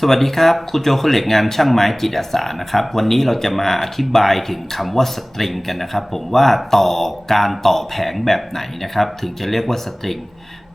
สวัสดีครับครูโจคนเหล็กงานช่างไม้จิตอาสานะครับ วันนี้เราจะมาอธิบายถึงคำว่าสตริงกันนะครับ ผมว่าต่อการต่อแผงแบบไหนนะครับ ถึงจะเรียกว่าสตริง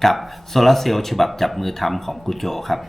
กับโซลาเซลล์ฉบับจับมือทำของครูโจครับ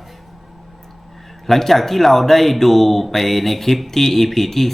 หลังจากที่เราได้ดูไปในคลิปที่ EP ที่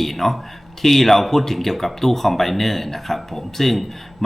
10 14 เนาะที่เราพูดถึงเกี่ยวกับตู้คอมไบเนอร์นะครับผมซึ่ง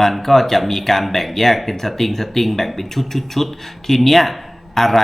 มันก็จะมีการแบ่งแยกเป็นสตริงสตริงแบ่งเป็นชุดชุดชุดทีเนี้ย อะไร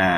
อ่า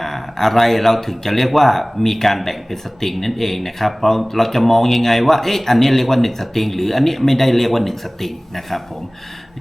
อะไรเราถึงจะเรียกว่ามีการแบ่งเป็นสตริงนั่นเองนะครับเราเราจะมองยังไงว่าเอ๊ะอันนี้เรียกว่า1สตริงหรืออันนี้ไม่ได้เรียกว่า1สตริงนะครับผม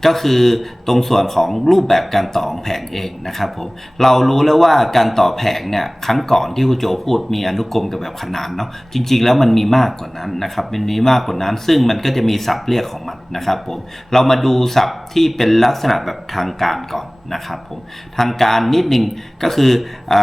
ก็คือตรงส่วนของรูปแบบการต่อของแผงเองนะครับผมเรารู้แล้วว่าการต่อแผงเนี่ยครั้งก่อนที่ครูโจพูดมีอนุกรมกับแบบขนานเนาะจริง ๆ แล้วมันมีมากกว่านั้นนะครับมันมีมากกว่านั้น ซึ่งมันก็จะมีศัพท์เรียกของมันนะครับผมเรามาดูศัพท์ที่เป็นลักษณะแบบทางการก่อนนะครับผมทางการนิดนึงก็คืออ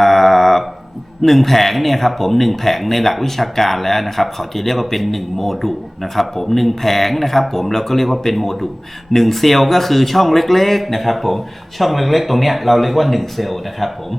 หนึ่งแผงเนี่ยครับผมหนึ่งแผงในหลักวิชาการแล้วนะครับเขาจะเรียกว่าเป็น 1 โมดูลนะครับผมหนึ่งแผงนะครับผมเราก็เรียกว่าเป็นโมดูลหนึ่งเซลล์ก็คือช่องเล็กๆนะครับผมช่องเล็กๆ ตรงเนี้ยเราเรียกว่า 1 เซลล์นะครับผม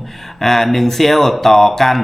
อ่าหนึ่งเซลล์ต่อกัน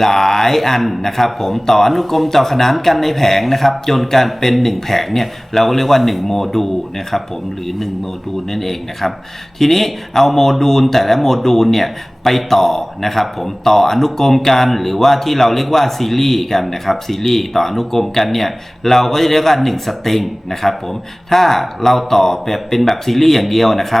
หลายๆ อันนะครับผมต่ออนุกรมต่อขนานกันในแผงนะครับ จนกันเป็น 1 แผงเนี่ยเราก็เรียกว่า 1 โมดูลนะครับผมหรือ 1 โมดูลนั่นเองนะครับทีนี้เอาโมดูลแต่ละโมดูลเนี่ยไปต่อนะครับผมต่ออนุกรมกันหรือว่าที่เราเรียกว่าซีรีส์กันนะครับซีรีส์ต่ออนุกรมกันเนี่ยเราก็จะเรียกว่า1สตริงนะครับผมถ้าเราต่อแบบเป็นแบบซีรีส์อย่างเดียวนะครั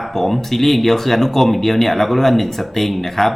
บผมซีรีส์อย่างเดียวคืออนุกรมอย่างเดียวเนี่ยเราก็เรียกว่า1สตริงนะครับ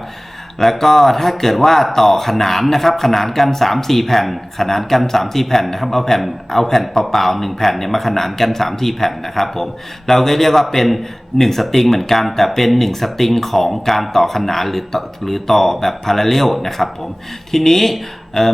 แล้วก็ถ้าเกิดว่าต่อขนานนะครับขนานกัน 3 4 แผ่น ขนานกัน 3 4 แผ่นนะครับเอาแผ่นเอาแผ่นเปล่าๆ1แผ่นเนี่ยมาขนานกัน 3 4 แผ่นนะครับผมเราก็เรียกว่าเป็น 1 สตริงเหมือนกัน แต่เป็น 1 สตริงของการต่อขนานหรือต่อหรือต่อแบบพาราเรลนะครับผมทีนี้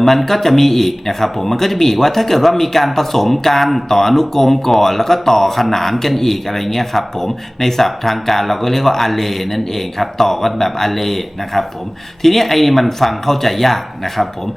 มันก็จะมีอีกนะครับผมมันก็จะมีอีกว่าถ้าเกิดว่ามีการผสมกันต่ออนุกรมก่อน แล้วก็ต่อขนานกันอีกอะไรเงี้ยครับผมในศัพท์ทางการเราก็เรียกว่าอาร์เรนั่นเองครับต่อกันแบบอาร์เรนะครับผมทีนี้ไอ้นี่มันฟังเข้าใจยากนะครับผม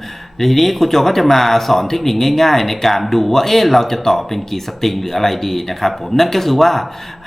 ทีนี้ครูโจก็จะมาสอนเทคนิคง่าย ๆ ในการดูว่าเอ๊ะเราจะต่อเป็นกี่สตริงหรืออะไรดีนะครับผมนั่นก็คือว่า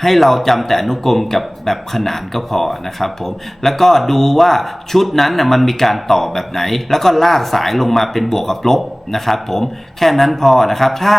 ให้เราจำแต่อนุกรมกับแบบขนานก็พอนะครับผมแล้วก็ดูว่าชุดนั้นนะมันมีการต่อแบบไหน แล้วก็ลากสายลงมาเป็นบวกกับลบนะครับผมแค่นั้นพอนะครับถ้า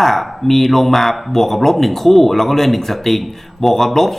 มีลงมาบวกกับลบหนึ่งคู่ เราก็เรียกหนึ่งสตริงบวกกับลบ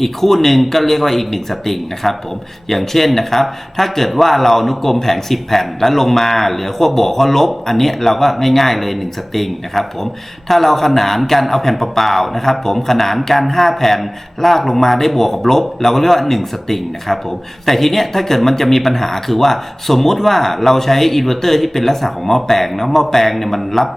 อีกคู่หนึ่งก็เรียกว่าอีกหนึ่งสตริงนะครับผมอย่างเช่นนะครับ ถ้าเกิดว่าเรานุกรมแผง 10 แผ่นแล้วลงมาเหลือขั้วบวกขั้วลบ อันนี้เราก็ง่ายๆเลย 1 สตริงนะครับผมถ้าเราขนานกันเอาแผ่นเปล่าๆนะครับผมขนานกัน 5 แผ่นลากลงมาได้บวกกับลบ เราก็เรียกว่า 1 สตริงนะครับผมแต่ทีเนี้ยถ้าเกิดมันจะมีปัญหาคือว่าสมมุติว่าเราใช้อินเวอร์เตอร์ที่เป็นลักษณะของหม้อแปลงนะหม้อแปลงเนี่ยมันรับ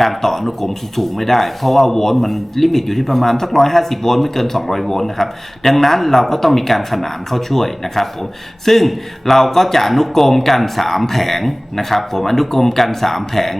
การต่ออนุกรมสูงๆไม่ได้ เพราะว่าโวลต์มันลิมิตอยู่ที่ประมาณสัก150โวลต์ไม่เกิน 200 โวลต์นะครับดังนั้นเราก็ต้องมีการขนานเข้าช่วยนะครับผมซึ่งเราก็จะอนุกรมกัน 3 แผงนะครับผมอนุกรมกัน 3 แผง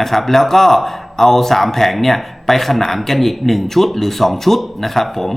นะครับแล้วก็เอา 3 แผงเนี่ยไปขนานกันอีก 1 ชุดหรือ 2 ชุดนะครับผม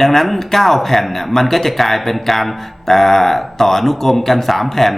ดังนั้น 9 แผ่นน่ยมันก็จะกลายเป็นการต่ออนุกรมกัน 3 แผ่น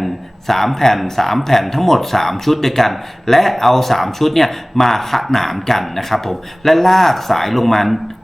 3 แผ่น 3 แผ่นทั้งหมด 3 ชุดด้วยกัน และเอา 3 ชุดเนี่ยมาขนานกันนะครับผมและลากสายลงมา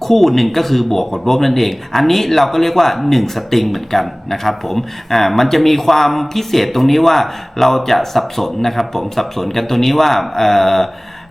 คู่หนึ่งก็คือบวกกับลบนั่นเอง อันนี้เราก็เรียกว่า 1 สตริงเหมือนกันนะครับผมอ่ามันจะมีความพิเศษตรงนี้ว่าเราจะสับสนนะครับผมสับสนกันตรงนี้ว่าเอ่อ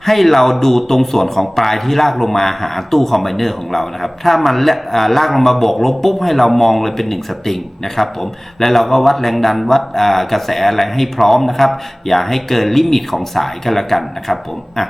ให้เราดูตรงส่วนของปลายที่ลากลงมาหาตู้คอมไบเนอร์ของเรานะครับ ถ้ามันละอ่าลากลงมาบวกลบปุ๊บให้เรามองเลยเป็น1สตริงนะครับผม และเราก็วัดแรงดันวัดกระแสอะไรให้พร้อมนะครับ อย่าให้เกินลิมิตของสายกันละกันนะครับผมอะ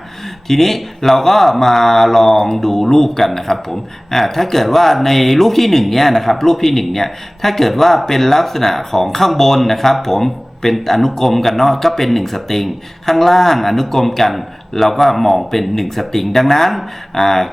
ทีนี้เราก็มาลองดูรูปกันนะครับผมอ่าถ้าเกิดว่าในรูปที่1เนี่ยนะครับรูปที่1เนี่ยถ้าเกิดว่าเป็นลักษณะของข้างบนนะครับผมเป็นอนุกรมกันเนาะก็เป็น1สตริงข้างล่างอนุกรมกัน เราก็มองเป็น 1 สตริง ดังนั้น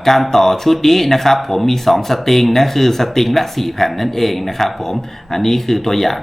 การต่อชุดนี้นะครับ ผมมี 2 สตริงนะคือสตริงละ 4 แผ่นนั่นเองนะครับผมอันนี้คือตัวอย่าง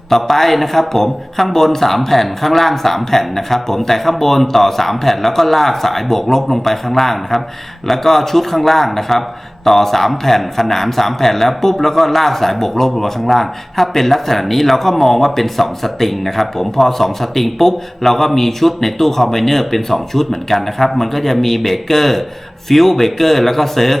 ต่อไปนะครับผมข้างบน 3 แผ่นข้างล่าง 3 แผ่นนะครับผมแต่ข้างบนต่อ 3 แผ่นแล้วก็ลากสายบวกลบลงไปข้างล่างนะครับ แล้วก็ชุดข้างล่างนะครับ ต่อ 3 แผ่นขนาน3แผ่นแล้วปุ๊บแล้วก็ลากสายบวกลบลงมาข้างล่าง ถ้าเป็นลักษณะนี้เราก็มองว่าเป็น 2 สตริงนะครับผมพอ 2 สตริงปุ๊บเราก็มีชุดในตู้คอมไบเนอร์เป็น 2 ชุดเหมือนกันนะครับ มันก็จะมีเบเกอร์ฟิวเบเกอร์แล้วก็เซิร์ก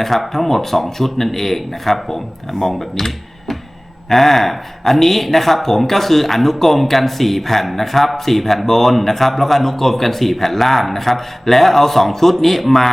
นะครับทั้งหมด 2 ชุดนั่นเองนะครับผมมองแบบนี้ อ่าอันนี้นะครับผมก็คืออนุกรมกัน 4 แผ่นนะครับ4แผ่นบนนะครับแล้วก็อนุกรมกัน 4 แผ่นล่างนะครับ แล้วเอา 2 ชุดนี้มา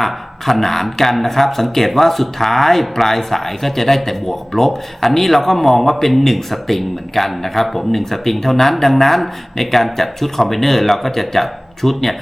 ขนานกันนะครับ สังเกตว่าสุดท้ายปลายสายก็จะได้แต่บวกกับลบ อันนี้เราก็มองว่าเป็น 1 สตริงเหมือนกันนะครับ ผม 1 สตริงเท่านั้นดังนั้นในการจัดชุดคอมเบเนอร์เราก็จะจัดชุดเนี่ย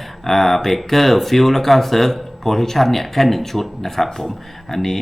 เบเกอร์ฟิลแล้วก็เซิร์ฟโพซิชันเนี่ยแค่ 1 ชุดนะครับผมอันนี้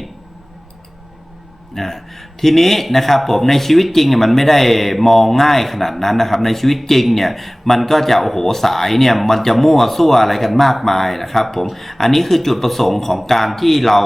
อ่า ทีนี้นะครับผมในชีวิตจริงเนี่ยมันไม่ได้มองง่ายขนาดนั้นนะครับในชีวิตจริงเนี่ยมันก็จะโอ้โหสายเนี่ยมันจะมั่วซั่วอะไรกันมากมายนะครับผมอันนี้คือจุดประสงค์ของการที่เรา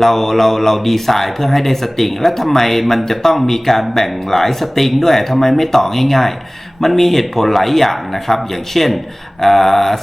เราเราเราดีไซน์เพื่อให้ได้สตริง แล้วทำไมมันจะต้องมีการแบ่งหลายสตริงด้วยทำไมไม่ต่อง่าย ๆ มันมีเหตุผลหลายอย่างนะครับ อย่างเช่น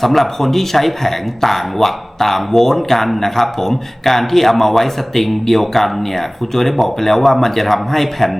สำหรับคนที่ใช้แผงต่างวัตต่างโวลต์กันนะครับผมการที่เอามาไว้สตริงเดียวกันเนี่ยครูโจได้บอกไปแล้วว่ามันจะททำให้แผ่น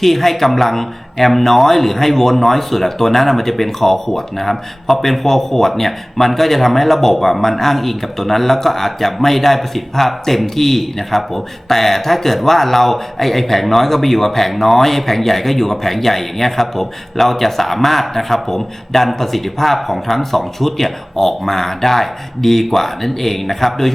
ที่ให้กำลังแอมน้อยหรือให้โวลต์น้อยสุดตัวนั้นมันจะเป็นคอขวดนะครับพอเป็นคอขวดเนี่ยมันก็จะทำให้ระบบอะมันอ้างอิงกับตัวนั้น แล้วก็อาจจะไม่ได้ประสิทธิภาพเต็มที่นะครับผมแต่ถ้าเกิดว่าเราไอไอแผงน้อยก็ไปอยู่กับแผงน้อยไอแผงใหญ่ก็อยู่กับแผงใหญ่อย่างเงี้ยครับผมเราจะสามารถนะครับผมดันประสิทธิภาพของทั้ง 2 ชุดเนี่ยออกมาได้ดีกว่านั่นเองนะครับโดยเฉ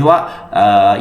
พาะ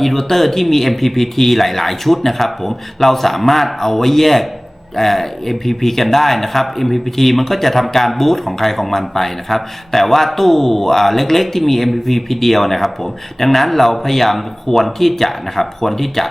อินเวอร์เตอร์ที่มี MPPT หลาย ๆ ชุดนะครับผมเราสามารถเอาไว้แยก MPP กันได้นะครับ MPPT มันก็จะทำการบูตของใครของมันไปนะครับ แต่ว่าตู้เล็กๆ ที่มี MPP เดียวนะครับผม ดังนั้นเราพยายามควรที่จะนะครับ ควรที่จะ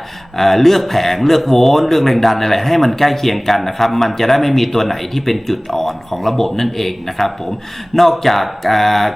เลือกแผง เลือกโวลต์ เลือกแรงดันอะไรให้มันใกล้เคียงกันนะครับ มันจะได้ไม่มีตัวไหนที่เป็นจุดอ่อนของระบบนั่นเองนะครับผม นอกจาก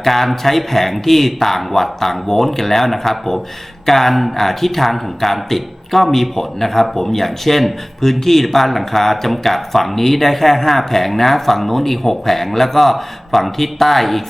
การใช้แผงที่ต่างวัตต์ต่างโวลต์กันแล้วนะครับผม การทิศทางของการติด ก็มีผลนะครับผมอย่างเช่น พื้นที่บ้านหลังคาจำกัดฝั่งนี้ได้แค่ 5 แผงนะ ฝั่งนู้นอีก 6 แผง แล้วก็ฝั่งที่ใต้อีก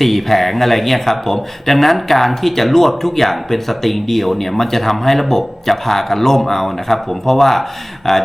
4 แผงอะไรเงี้ยครับผม ดังนั้นการที่จะรวบทุกอย่างเป็นสตริงเดียวเนี่ยมันจะทำให้ระบบจะพากันล่มเอานะครับผมเพราะว่า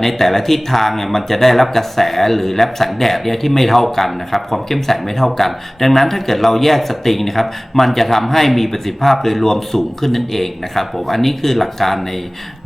ในแต่ละทิศทางเนี่ยมันจะได้รับกระแสหรือรับแสงแดดเนี่ยที่ไม่เท่ากันนะครับความเข้มแสงไม่เท่ากัน ดังนั้นถ้าเกิดเราแยกสตริงนะครับมันจะทำให้มีประสิทธิภาพโดยรวมสูงขึ้นนั่นเองนะครับผมอันนี้คือหลักการใน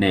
ใน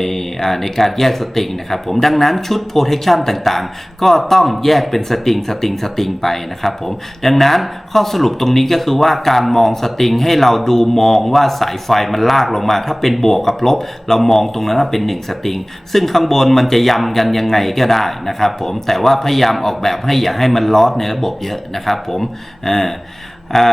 ในการแยกสตริงนะครับผมดังนั้นชุด protection ต่างๆ ก็ต้องแยกเป็นสตริงสตริงสตริงไปนะครับผมดังนั้นข้อสรุปตรงนี้ก็คือว่าการมองสตริงให้เราดูมองว่าสายไฟมันลากลงมา ถ้าเป็นบวกกับลบ เรามองตรงนั้นว่าเป็น 1 สตริง ซึ่งข้างบนมันจะยำกันยังไงก็ได้นะครับผมแต่ว่าพยายามออกแบบให้อย่าให้มันลอดในระบบเยอะนะครับผมอ่า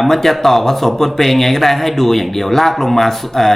มันจะต่อผสมปนเปไงก็ได้ให้ดูอย่างเดียวลากลงมา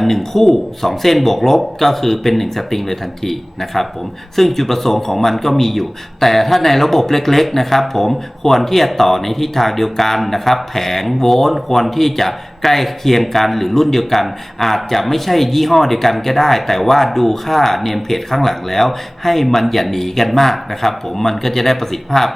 หนึ่งคู่ 2 เส้นบวกลบก็คือเป็น 1 สตริงเลยทันทีนะครับผมซึ่งจุดประสงค์ของมันก็มีอยู่ แต่ถ้าในระบบเล็กๆนะครับผมควรที่จะต่อในทิศทางเดียวกันนะครับ แผงโวลต์ควรที่จะ ใกล้เคียงกันหรือรุ่นเดียวกัน อาจจะไม่ใช่ยี่ห้อเดียวกันก็ได้ แต่ว่าดูค่าเนมเพจข้างหลังแล้ว ให้มันอย่าหนีกันมากนะครับผมมันก็จะได้ประสิทธิภาพ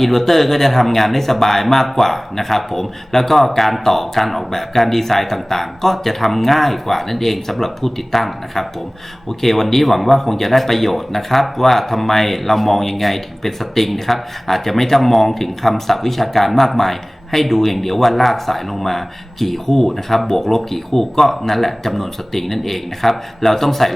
อินเวอร์เตอร์ก็จะทำงานได้สบายมากกว่านะครับผมแล้วก็การต่อการออกแบบการดีไซน์ต่างๆ ก็จะทำง่ายกว่านั่นเองสำหรับผู้ติดตั้งนะครับผมโอเค วันนี้หวังว่าคงจะได้ประโยชน์นะครับว่าทำไมเรามองยังไงถึงเป็นสตริงนะครับอาจจะไม่ต้องมองถึงคำศัพท์วิชาการมากมาย ให้ดูอย่างเดียวว่าลากสายลงมากี่คู่นะครับบวกลบกี่คู่ก็นั่นแหละจำนวนสตริงนั่นเองนะครับเราต้องใส่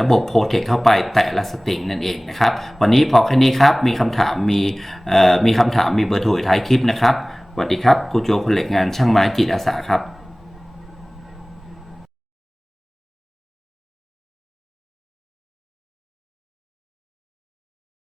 ระบบโปรเทคเข้าไปแต่ละสตริงนั่นเองนะครับวันนี้พอแค่นี้ครับมีคำถามมีมีคำถามมีเบอร์โทรท้ายคลิปนะครับสวัสดีครับครูโจคนเหล็กงานช่างไม้จิตอาสาครับ